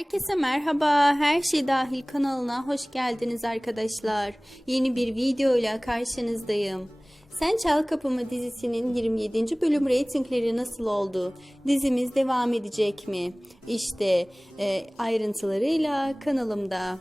Herkese merhaba. Her şey dahil kanalına hoş geldiniz arkadaşlar. Yeni bir video ile karşınızdayım. Sen Çal Kapımı dizisinin 27. bölüm reytingleri nasıl oldu? Dizimiz devam edecek mi? İşte e, ayrıntılarıyla kanalımda.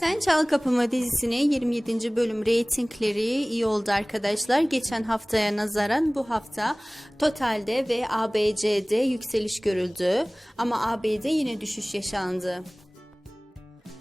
Sen Çal Kapımı dizisinin 27. bölüm reytingleri iyi oldu arkadaşlar. Geçen haftaya nazaran bu hafta totalde ve ABC'de yükseliş görüldü. Ama AB'de yine düşüş yaşandı.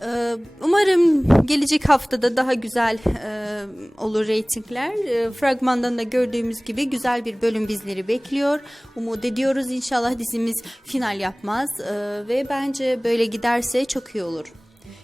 Ee, Umarım gelecek haftada daha güzel e, olur reytingler. E, Fragmandan da gördüğümüz gibi güzel bir bölüm bizleri bekliyor. Umut ediyoruz inşallah dizimiz final yapmaz E, ve bence böyle giderse çok iyi olur.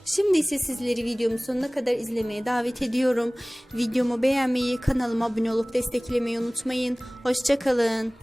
Şimdi ise sizleri videomun sonuna kadar izlemeye davet ediyorum. Videomu beğenmeyi, kanalıma abone olup desteklemeyi unutmayın. Hoşçakalın.